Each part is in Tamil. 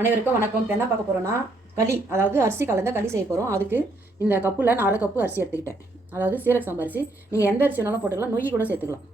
அனைவருக்கும் வணக்கம். இப்போ என்ன பார்க்க போகிறோன்னா களி அதாவது அரிசி கலந்த களி செய்ய போகிறோம் அதுக்கு இந்த கப்பில் நான் அரை கப்பு அரிசி எடுத்துக்கிட்டேன். அதாவது சீரக சம்பா அரிசி. நீங்கள் எந்த அரிசி வேணாலும் போட்டுக்கலாம். நொய்யி கூட சேர்த்துக்கலாம்.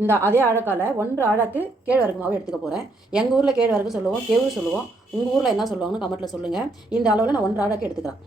இந்த அதே அழக்கால் ஒன்று அழகு கேழ்வரகு மாவு எடுத்துக்க போகிறேன் எங்கள் ஊரில் கேழ்வரகு சொல்லுவோம் கேவு சொல்லுவோம். உங்கள் ஊரில் என்ன சொல்லுவாங்கன்னு கமெண்ட்டில் சொல்லுங்கள் இந்த அளவில் நான் ஒன்று அழகு எடுத்துக்கிறேன்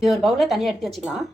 இது ஒரு பவுலில் தனியாக எடுத்து வச்சுக்கலாம்.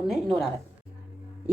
ஒன்று இன்னொரு அரை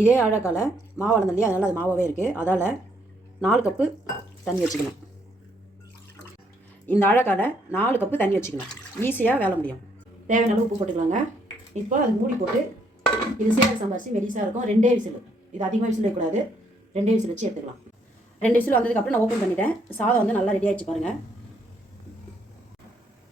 இதே அழகால மாவு அளந்தல்லையே அதனால் அது மாவாகவே இருக்குது அதால் நாலு கப்பு தண்ணி வச்சுக்கணும். இந்த அழகால் நாலு கப்பு தண்ணி வச்சுக்கலாம். ஈஸியாக வேலை முடியும். தேவையான அளவு உப்பு போட்டுக்கலாங்க. இப்போ அது மூடி போட்டு இது சீரக சம்பாரிச்சு மெலிசாக இருக்கும். ரெண்டே விசில். இது அதிகமாக விசில் வைக்கக்கூடாது. ரெண்டே விசில் வச்சு எடுத்துக்கலாம். ரெண்டு விசில் வந்ததுக்கப்புறம் நான் ஓப்பன் பண்ணிட்டேன். சாதம் வந்து நல்லா ரெடி ஆகிடுச்சு பாருங்கள்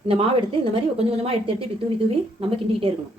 இந்த மாவு எடுத்து இந்த மாதிரி கொஞ்சம் கொஞ்சமாக எடுத்து எடுத்து இப்படி தூவி தூவி நம்ம கிண்டிக்கிட்டே இருக்கணும்.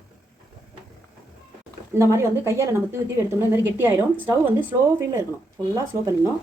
இந்த மாதிரி வந்து கையால் நம்ம தூவி தூவி எடுத்தோம்னா இந்த மாதிரி கெட்டி ஆயிடும் ஸ்டவ் வந்து ஸ்லோ ஃப்ளேமில் இருக்கணும். ஃபுல்லாக ஸ்லோ பண்ணிடணும்.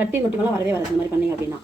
கட்டி நொட்டிமெல்லாம் வரவே வராது. இந்த மாதிரி பண்ணீங்க அப்படின்னா.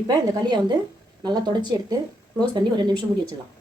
இப்போ இந்த களியை வந்து நல்லா தொடச்சி எடுத்து க்ளோஸ் பண்ணி ஒரு ரெண்டு நிமிஷம் மூடி வச்சிடலாம்.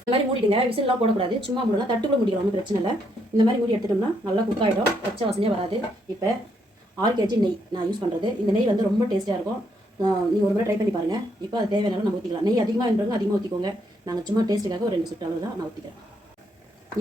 இந்த மாதிரி மூடிடுங்க. விசில்லாம் போடக்கூடாது. சும்மா மூடலாம் தட்டுக்குள்ள முடிக்கலாம். ஒன்றும் பிரச்சனை இல்லை. இந்த மாதிரி மூடி எடுத்துட்டோம்னா நல்லா குக் ஆகிடும் பச்சை வாசனையே வராது. இப்போ ஆறு கேஜி நெய் நான் யூஸ் பண்ணுறது இந்த நெய் வந்து ரொம்ப டேஸ்ட்டாக இருக்கும். நீங்கள் ஒரு முறை ட்ரை பண்ணி பாருங்கள் இப்போ அது தேவையான நம்ம ஊற்றிக்கலாம் நெய் அதிகமாக வேணுறவங்க அதிகமாக ஊற்றிக்கோங்க நாங்கள் சும்மா டேஸ்ட்டுக்காக ஒரு ரெண்டு சுட்டு அளவு தான் நான் ஊற்றிக்கிறேன்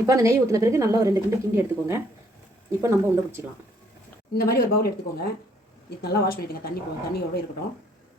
இப்போ அந்த நெய் ஊற்றின பிறகு நல்லா ஒரு ரெண்டு கிண்டு கிண்டி எடுத்துக்கோங்க. இப்போ நம்ம உண்டை பிடிச்சிக்கலாம். இந்த மாதிரி ஒரு பவுல் எடுத்துக்கோங்க. இது நல்லா வாஷ் பண்ணிட்டுங்க தண்ணி போ தண்ணியோட இருக்கட்டும்.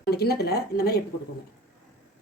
அந்த கிண்ணத்தில் இந்த மாதிரி எடுத்து போட்டுக்கோங்க.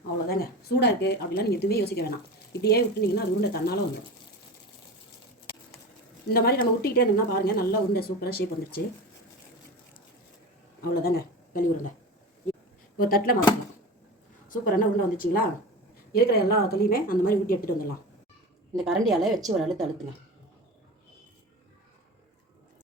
அவ்வளோதாங்க சூடாக இருக்குது அப்படிலாம் நீங்கள் எதுவுமே யோசிக்க வேணாம். இப்படியே விட்டுனீங்கன்னா அது உருண்டை தன்னால் வந்துடும் இந்த மாதிரி நம்ம விட்டுக்கிட்டே இருந்தோம்னா பாருங்கள் நல்லா உருண்டை சூப்பராக ஷேப் வந்துடுச்சு அவ்வளோதாங்க களி உருண்டை. இப்போ தட்டில் மாற்றலாம் சூப்பரான உருண்டை வந்துச்சிங்களா? இருக்கிற எல்லா களியுமே அந்த மாதிரி ஊட்டி எடுத்துகிட்டு வந்துடலாம். இந்த கரண்டியால் வச்சு ஒரு அழுத்து அழுத்துங்க.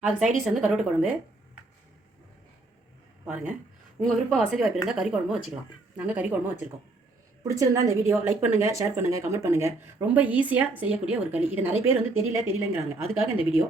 அது சைடிஸ் வந்து கருவட்டு குழம்பு. பாருங்கள் உங்கள் விருப்பம் வசதி வாய்ப்பு இருந்தால் கறி குழம்பும் வச்சுக்கலாம். நாங்கள் கறி குழம்பும் வச்சுருக்கோம். பிடிச்சிருந்தா இந்த வீடியோ லைக் பண்ணுங்கள் ஷேர் பண்ணுங்கள் கமெண்ட் பண்ணுங்கள் ரொம்ப ஈஸியாக செய்யக்கூடிய ஒரு களி. இது நிறைய பேர் வந்து தெரியல தெரியலங்கிறாங்க. அதுக்காக இந்த வீடியோ